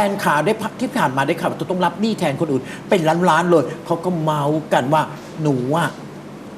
แต่นขาได้พักที่ผ่านมาได้ข่าวว่าเธอต้องรับหนี้แทนคนอื่น เป็นล้านๆเลยเขาก็เมาส์กันว่าหนูอะ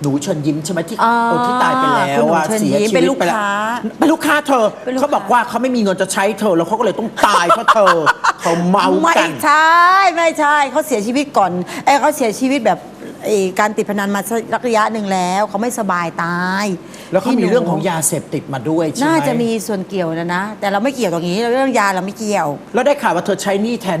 หนูเชิญยิ้มใช่ไหมที่อ่าเออที่ตายไปแล้คุณวหนูอะเชิญเสียยิ้มชีเป็นวิตลูกไปแล้วค้าเป็นลูกค้าเธอเป็นลูกเขาบอกค้าว่าเขาไม่มีเงินจะใช้เธอ แล้วเขาก็เลยต้องตายเพราะเธอเขาเมาส์ไม่กันใช่ไม่ใช่เขาเสียชีวิตก่อนเอ้ยเขาเสียชีวิตแบบ ไอ้การติดพนันมาสักระยะหนึ่งแล้ว เขาไม่สบายตายแล้วเขาพี่มีหนูเรื่องของยาเสพติดมาด้วยใช่ไหมน่าจะมีส่วนเกี่ยวนะนะ แต่เราไม่เกี่ยวตรงนี้เรื่องยาเราไม่เกี่ยว แล้วได้ข่าวว่าเธอใช้หนี้แทน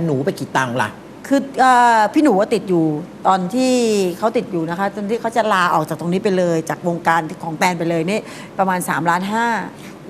หนูไปกี่ตังค์ล่ะ คือเอ่อพี่หนูว่าติดอยู่ตอนที่เขาติดอยู่นะคะตอนที่เขาจะลาออกจากตรงนี้ไปเลย จากวงการของแตนไปเลยนี่ประมาณ3ล้านห้า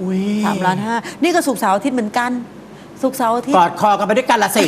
อุ้ยสามล้านห้านี่ก็สุกร์เสาร์อาทิตย์เหมือนกันสุกร์เสาร์อาทิตกย์ อดคอกันไปด้วยกันละสิ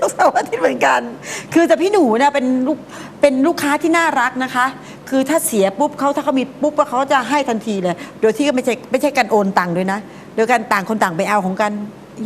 สุกร์เสาร์อาทิตย์เหมือนกัน คือแต่พี่หนูเนี่ยเป็นลูก เป็นลูกค้าที่น่ารักนะคะ คือถ้าเสียปุ๊บเขาถ้าเขามีปุ๊บเขาจะให้ทันทีเลย โดยที่ก็ไม่ใช่ไม่ใช่การโอนตังค์ด้วยนะ โดยการต่างคนต่างไปเอาของกัน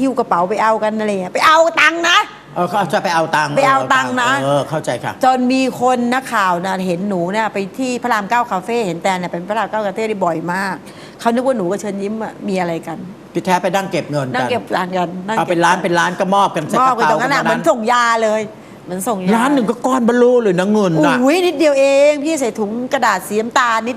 หิ้วกระเป๋าไปเอากันอะไรอย่างเงี้ยไปเอาตังค์นะ เออเขาจะไปเอาตังค์ไปเอาตังค์นะ เออเข้าใจค่ะ จนมีคนนักข่าวนะเห็นหนูเนี่ยไปที่พระรามเก้าคาเฟ่เห็นแตนเนี่ยเป็นพระรามเก้าคาเฟ่ได้บ่อยมากเขานึกว่าหนูกับเชิญยิ้มอะมีอะไรกัน พี่แท้ไปนั่งเก็บเงินนั่งกันเก็บตังค์กันงเอาเป็นร้านเป็นร้านก็มอบกันใส่มกอบระกันเป๋าตรงนั้นกัอะนเหมือนส่งยาเลยเห มือนส่งยาร้านหนึ่งก็ก้อนเบลลูเลยนะเงินน่ะ อุ้ยนิดเดียวเอง พี่ใส่ถุงกระดาษสีน้ำตาลนิด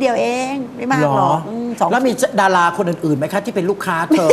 เดียวเองไม่มากหรอกอืมสอง แล้วมีดาราคนอื่นๆไหมคะที่เป็นลูกค้าเธอ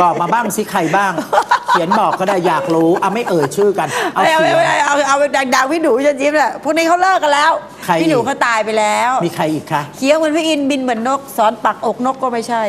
บอกมาบ้างสิใครบ้าง เขียนบอกก็ได้อยากรู้เอาไม่เอ่ยชื่อกัน เอาไม่เอาเขียไม่นเอาเอาเอาเอาดังๆพี่หนูจะยิ้มแหละพวกนี้เขาเลิกกันแล้ว ใคร พี่หนูอีกเขาตายไปแล้ว มีใครอีกคะเคี้ยวเหมือนพี่อินบินเหมือนนกสอนปักอกนกก็ไม่ใช่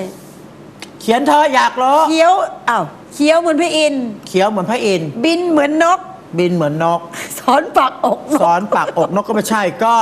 เขียนเธออยากรู้เคี้ยวอ้าวเคี้ยวเหมือนพี่อิน เขียวเหมือนพระอินทร์บินเหมือนนก บินเหมือนนก สอนปักอกนกสอนปากอกนกก็ไม่ใช่ก็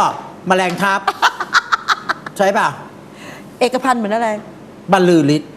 แมลงทับ ใช่ป่ะเอกพันธ์เหมือนอะไร บรรลือฤทธิ์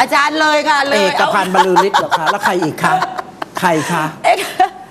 อาจารย์เลยค่ะเลยเอกพันธ์บรรลือฤทธิ์เหรอคะแล้วใครอีกคะใครคะ เอก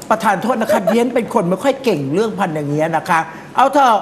ประธานโทษนะคะเดียนเป็นคนไม่ค่อยเก่งเรื่องพันอย่างเงี้ยนะคะ เอาเถอะ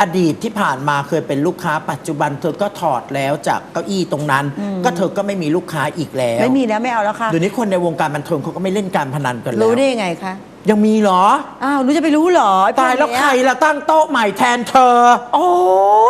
อดีตที่ผ่านมาเคยเป็นลูกค้าปัจจุบันเธอก็ถอดแล้วจากเก้าอี้ตรงนั้น ก็เธอก็ไม่มีลูกค้าอีกแล้วไม่มีแล้วไม่เอาแล้วค่ะเดี๋ยวนี้คนในวงการบันเทิงเขาก็ไม่เล่นการพนันกันแล้วรู้ได้ยังไงคะยังมีเหรอ อ้าวหนูจะไปรู้เหรอไอ้พกตายแล้วเนี้ใครละตั้งโต๊ะใหม่แทนเธอ โอ้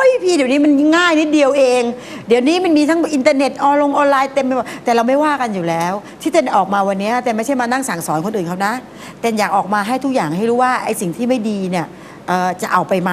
ยพี่เดี๋ยวนี้มันง่ายนิดเดียวเอง เดี๋ยวนี้มันมีทั้งอินเทอร์เน็ตออนลงออนไลน์เต็มไปหมดแต่เราไม่ว่ากันอยู่แล้ว ที่เต้นออกมาวันนี้แต่ไม่ใช่มานั่งสั่งสอนคนอื่นเขานะแต่อยากออกมาให้ทุกอย่างให้รู้ว่าไอ้สิ่งที่ไม่ดีเนี่ยเอ่อจะเอาไปไหม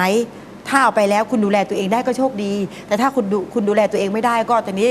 ถ้าเอาไปแล้วคุณดูแลตัวเองได้ก็โชคดี แต่ถ้าคุณดูคุณดูแลตัวเองไม่ได้ก็ตอนนี้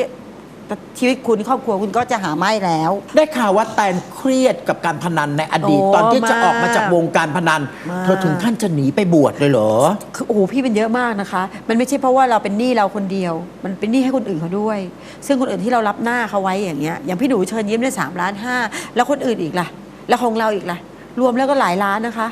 ชีวิตคุณครอบครัวคุณก็จะหาไม่แล้ว ได้ข่าวว่าแตนเครียดกับการพนันในอดีต โอ้ตอนที่จะมากออกมาจากวงการพนัน มาก เธอถึงขั้นจะหนีไปบวชเลยเหรอ คือโอ้โหพี่เป็นเยอะมากนะคะ มันไม่ใช่เพราะว่าเราเป็นหนี้เราคนเดียว มันเป็นหนี้ให้คนอื่นเขาด้วย ซึ่งคนอื่นที่เรารับหน้าเขาไว้อย่างเงี้ยอย่างพี่หนูเชิญยิ้มได้สามล้านห้าแล้วคนอื่นอีกล่ะ แล้วของเราอีกล่ะ รวมแล้วก็หลายล้านนะคะ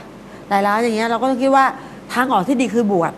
หลายล้านอย่างเงี้ยเราก็ต้องคิดว่าทางออกที่ดีคือบวช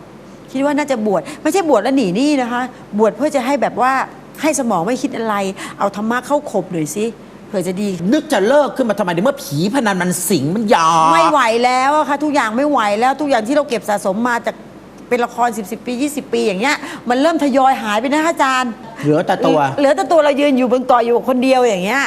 คิดว่าน่าจะบวชไม่ใช่บวชแล้วหนีหนี้นะคะ บวชเพื่อจะให้แบบว่าให้สมองไม่คิดอะไร เอาธรรมะเข้าขบหน่อยสิเผื่อจะดี นึกจะเลิกขึ้นมาทำไมในเมื่อผีพนันมันสิงมันยาไม่ไหวแล้วอะค่ะทุกอย่างไม่ไหวแล้วทุกอย่างที่เราเก็บสะสมมาจากเป็นละคร 10 10 ปี 20 ปีอย่างเงี้ยมันเริ่มทยอยหายไปนะคะอาจารย์เหลือแต่ตัว เหลือแต่ตัวเรายืนอยู่บนเกาะอยู่คนเดียวอย่างเงี้ย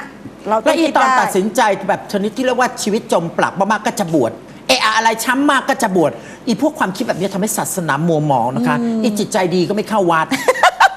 เราต้แล้อวงอีคิดตอนได้ตัดสินใจแบบชนิดที่เรียกว่าชีวิตจมปลักมากๆก็จะบวช เอะอะอะไรช้ำมากก็จะบวชอีพวกความคิดแบบนี้ทำให้ศาสนามัวหมองนะคะ อีจิตใจดีก็ไม่เข้าวัด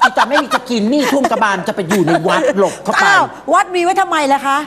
อีแต่ไม่มีจะกินนี่ทุ่มกระบาลจะไปอยู่ในวัดหลบเข้าไป อ้าววัดมีไว้ทำไมล่ะคะ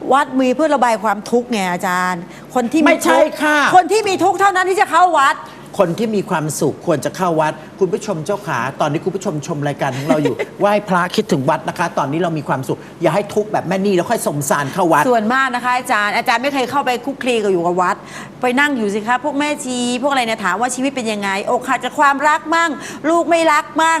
วัดมีเพื่อระบายความทุกข์ไงอาจารย์ คนที่ไม่ใช่ทุกข์ค่ะ คนที่มีทุกข์เท่านั้นที่จะเข้าวัด คนที่มีความสุขควรจะเข้าวัด คุณผู้ชมเจ้าขา ตอนนี้คุณผู้ชมชมรายการของเราอยู่ ไหว้พระคิดถึงวัดนะคะ ตอนนี้เรามีความสุข อย่าให้ทุกข์แบบแม่นี่แล้วค่อยสมสารเข้าวัด ส่วนมากนะคะอาจารย์อาจารย์ไม่เคยเข้าไปคุกคลีกับอยู่กับวัด ไปนั่งอยู่สิคะพวกแม่ชีพวกอะไรเนี่ยถามว่าชีวิตเป็นยังไงอกหักจากความรักมั่ง ลูกไม่รักมั่ง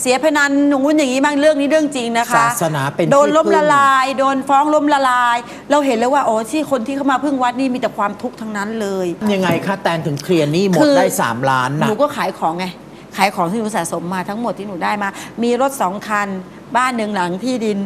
เสียพนันหนูนอย่างนี้มั่งเรื่องนี้เรื่องจริงนะคะศาสนาเป็นโดนล้มที่พึ่งละลาย โดนฟ้องล้มละลาย เราเห็นแล้วว่าโอ้ที่คนที่เข้ามาพึ่งวัดนี่มีแต่ความทุกข์ทั้งนั้นเลย ยังไงคะแตนถึงเคลียร์หนี้หมดคือได้3 ล้านหนะนูก็ขายของไง ขายของที่หนูสะสมมาทั้งหมดที่หนูได้มา มีรถสองคัน บ้านหนึ่งหลังที่ดิน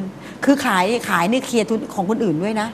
คือขายขายนี่เคลียร์ทุนของคนอื่นด้วยนะ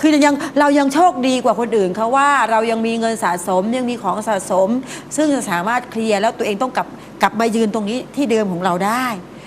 คือยังเรายังโชคดีกว่าคนอื่นเขาว่าเรายังมีเงินสะสมยังมีของสะสม ซึ่งจะสามารถเคลียร์แล้วตัวเองต้องกลับกลับมายืนตรงนี้ที่เดิมของเราได้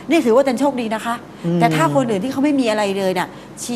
นี่ถือว่าเป็นโชคดีนะคะ แต่ถ้าคนอื่นที่เขาไม่มีอะไรเลยน่ะชี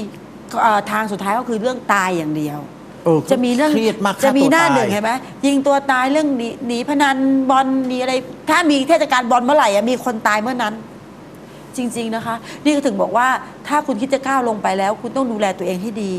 เอ่อทางสุดท้ายก็คือเรื่องตายอย่างเดียว เออจะมีเรื่องเครียดมากจะมีฆ่ตัวหน้าตยหนึ่งเห็นไหมยิงตัวตายเรื่องหนีหนีพนันบอลหนีอะไร ถ้ามีเทศกาลบอลเมื่อไหร่อะมีคนตายเมื่อนั้น จริง ๆนะคะ นี่ก็ถึงบอกว่าถ้าคุณคิดจะก้าวลงไปแล้ว คุณต้องดูแลตัวเองให้ดี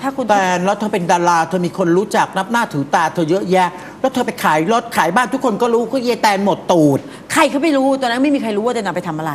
ถ้าคุณ แต่แล้วเธอเป็นดาราเธอมีคนรู้จักนับหน้าถือตาเธอเยอะแยะ แล้วเธอไปขายรถขายบ้านทุกคนก็รู้ก็เยแตนหมดตูด ใครเขาไม่รู้ตอนนั้นไม่มีใครรู้ว่าจะนำไปทำอะไร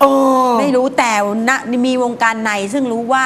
เออ ไม่รู้แต่ณมีวงการในซึ่งรู้ว่า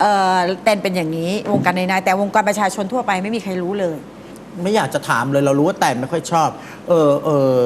เออแตนเป็นอย่างนี้วงการในนายแต่วงการประชาชนทั่วไปไม่มีใครรู้เลย ไม่อยากจะถามเลยเรารู้ว่าแตนไม่ค่อยชอบ เออเออ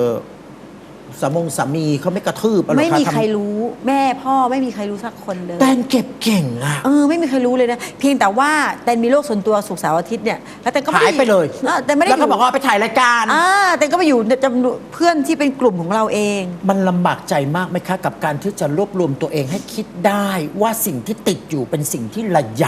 สามงสามีเขาไม่กระทืบอะหรอไม่มีทำใครรู้แม่พ่อไม่มีใครรู้สักคนเลย แตนเก็บเก่งอะ เออไม่มีใครรู้เลยนะ เพียงแต่ว่าแตนมีโรคส่วนตัวสุกร์เสาร์อาทิตย์เนี่ยแล้วแตนก็ม่หายไปเลย ออแต่ไม่ได้แล้วก็บอกว่าไปถ่ายรายการ อ่าแตนก็ไปอยู่ในจำนวนเพื่อนที่เป็นกลุ่มของเราเอง มันลำบากใจมากไหมคะ กับการที่จะรวบรวมตัวเองให้คิดได้ว่าสิ่งที่ติดอยู่เป็นสิ่งที่ระย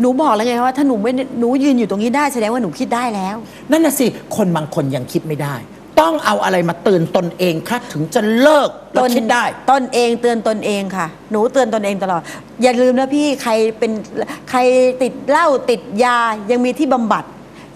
หนูบอกแล้วไงว่าถ้าหนูไม่หนูยืนอยู่ตรงนี้ได้แสดงว่าหนูคิดได้แล้วำนั่นน่ะสิ คนบางคนยังคิดไม่ได้ ต้องเอาอะไรมาเตือนตนเองคะถึงจะเลิกแล้วคิดได้ ตนเองเตือนตนเองค่ะ หนูเตือนตนเองตลอด อย่าลืมนะพี่ใครเป็นใครติดเหล้าติดยายังมีที่บำบัด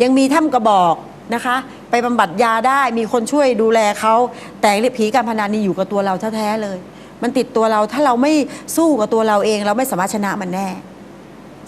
ยังมีถ้ำกระบอกนะคะ ไปบำบัดยาได้มีคนช่วยดูแลเขาแต่ผีการพนันนี่อยู่กับตัวเราแท้ๆเลย มันติดตัวเราถ้าเราไม่สู้กับตัวเราเองเราไม่สามารถชนะมันแน่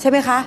ใช่ไหมคะ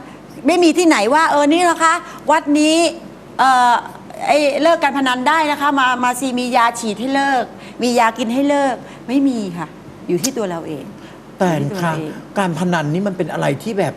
ไม่มีที่ไหนว่า เออนี่นะคะ วัดนี้เออ ไอเลิกการพนันได้นะคะ มามาซีมียาฉีดให้เลิก มียากินให้เลิก ไม่มีค่ะ อยู่ที่ตัวเราเอง แต่อยู่ที่ตัวค่ะเราเองการพนันนี่มันเป็นอะไรที่แบบ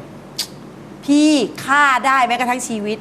พี่ฆ่าได้แม้กระทั่งชีวิต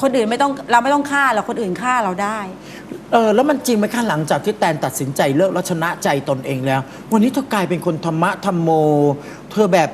คนอื่นไม่ต้องเราไม่ต้องฆ่าหรอกคนอื่นฆ่าเราได้ เออแล้วมันจริงไหมคะหลังจากที่แตนตัดสินใจเลิกแล้วชนะใจตนเองแล้ว วันนี้เธอกลายเป็นคนธรรมะธรรมโม เธอแบบ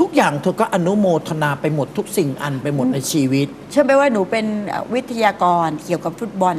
ทุกอย่างเธอก็อนุโมทนาไปหมดทุกสิ่งอันไปหมดในชีวิต เชื่อไหมว่าหนูเป็นวิทยากรเกี่ยวกับฟุตบอล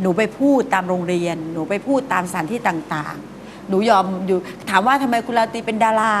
หนูไปพูดตามโรงเรียน หนูไปพูดตามสถานที่ต่างๆ หนูยอมอยู่ถามว่าทำไมคุณลาตรีเป็นดารา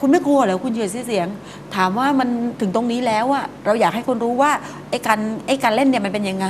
คุณไม่กลัวเหรอคุณเฉยเสียง ถามว่ามันถึงตรงนี้แล้วอะเราอยากให้คนรู้ว่าไอ้การไอ้การเล่นเนี่ยมันเป็นยังไง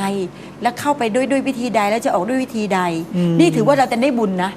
แล้วเข้าไปด้วยด้วยวิธีใดแล้วจะออกด้วยวิธีใดอืมนี่ถือว่าเราจะได้บุญนะ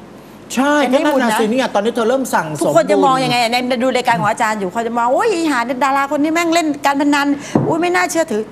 ใช่แต่ก็ไม่นั่บุญนนะนะ สิเนี่ยตอนนี้เธอเริ่มสั่งทุสกมคนจะมองบุญ ยังไงในดูรายการของอาจารย์อยู่เขาจะมองโอ้ยอีหาดาราคนนี้แม่งเล่นการพนันอุ้ยไม่น่าเชื่อถือ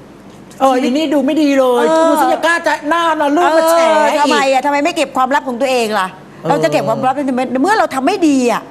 เอออย่างนี้ดูไม่ดีเลยเออ ดูสิจะกล้าจะหน้าน่ะลูกมาแฉเออทำไมอีก อะทำไมไม่เก็บความลับของตัวเองล่ะ เออ เราจะเก็บความลับในเมื่อเราทำไม่ดีอะ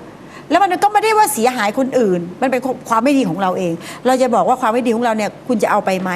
แล้วมันก็ไม่ได้ว่าเสียหายคนอื่น มันเป็นความไม่ดีของเราเอง เราจะบอกว่าความไม่ดีของเราเนี่ยคุณจะเอาไปไหม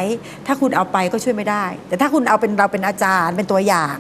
ถ้าคุณเอาไปก็ช่วยไม่ได้ แต่ถ้าคุณเอาเป็นเราเป็นอาจารย์เป็นตัวอย่าง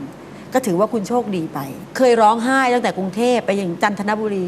ก็ถือว่าคุณโชคดีไป เคยร้องไห้ตั้งแต่กรุงเทพไปอย่างจันทบุรี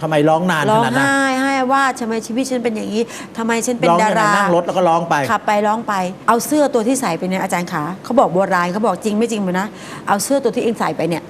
ทำไมร้องนานร้ของนาดนั้นไห้ให้ว่าทำไมชีวิตฉันเป็นอย่างนี้ทำไมฉันเป็นร้องดายังไงรานั่งรถแล้วก็ร้องไป ขับไปร้องไป เอาเสื้อตัวที่ใส่ไปเนี่ยอาจารย์ขาเขาบอกโบราณเขาบอกจริงไม่จริงเลยนะเอาเสื้อตัวที่เองใส่ไปเนี่ย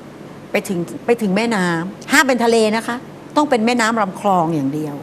ไปถึงไปถึงแม่น้ำห้ามเป็นทะเลนะคะ ต้องเป็นแม่น้ำลำคลองอย่างเดียว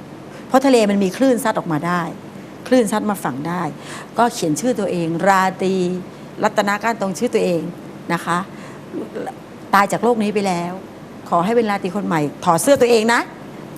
เพราะทะเลมันมีคลื่นซัดออกมาได้ คลื่นซัดมาฝั่งได้ ก็เขียนชื่อตัวเอง ราตรีรัตนาการตรงชื่อตัวเองนะคะ ตายจากโลกนี้ไปแล้ว ขอให้เป็นราตรีคนใหม่ ถอดเสื้อตัวเองนะ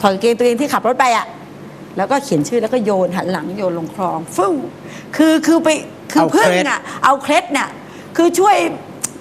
ถอดกางเกงตัวเองที่ขับรถไปอะแล้วก็เขียนชื่อแล้วก็โยนหันหลังโยนลงคลองฟู่คือคือไปคือเอาเคล็ดพึ่งอะเอาเคล็ดเนี่ยคือช่วย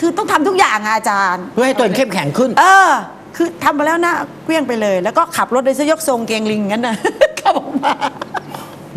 คือต้องทำทุกอย่างอะอาจารย์ เพื่อให้ตัวเองเข้มแข็งขึ้น เออ คือทำมาแล้วนะเคลี้ยงไปเลย แล้วก็ขับรถโดยเสื้อยกทรงเกงลิงงั้นนะขับออกมา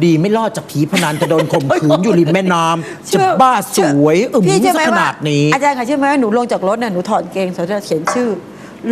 ดีไม่รอดจากผีพนันจะโดนข่มขืนอยู่ริมแม่น้ำเชื่จะอบ้าสวยอึมพี่เชื่อไหมขว่านาดนี้ อาจารย์ค่ะเชื่อไหมว่าหนูลงจากรถเนี่ยหนูถอดกางเกงเสร็จแล้วเขียนชื่อ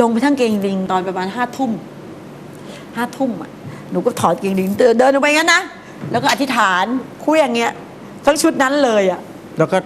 ลงไปทั้งเกงลิงตอนประมาณห้าทุ่มห้าทุ่มอะหนูก็ถอดเกงลิงเดินเดินลงไปงั้นนะแล้วก็อธิษฐานคุยอย่างเงี้ยทั้งชุดนั้นเลยอะแล้วก็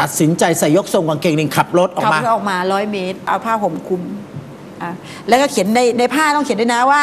ตัดสินใจใส่ยกทรงกางเกงลิงขับรถออกขับมารถออกมาร้อยเมตร เอาผ้าห่มคลุมอะแล้วก็เขียนในในผ้าต้องเขียนด้วยนะว่า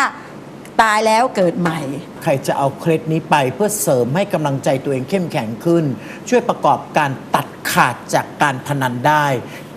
ตายแล้วเกิดใหม่ ใครจะเอาเคล็ดนี้ไปเพื่อเสริมให้กำลังใจตัวเองเข้มแข็งขึ้น ช่วยประกอบการตัดขาดจากการพนันได้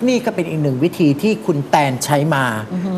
นี่ก็เป็นอีกหนึ่งวิธีที่คุณแตนใช้มา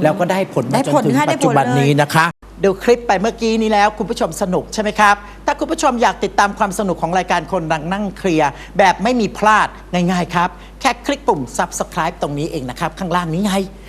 แล้วก็ได้ผลได้มาจนผลถึงค่ะได้ปัจจุบันผลเลยนี้นะคะดูคลิปไปเมื่อกี้นี้แล้วคุณผู้ชมสนุกใช่ไหมครับ ถ้าคุณผู้ชมอยากติดตามความสนุกของรายการคนดังนั่งเคลียร์แบบไม่มีพลาดง่ายๆครับ แค่คลิกปุ่ม subscribe ตรงนี้เองนะครับ ข้างล่างนี้ไง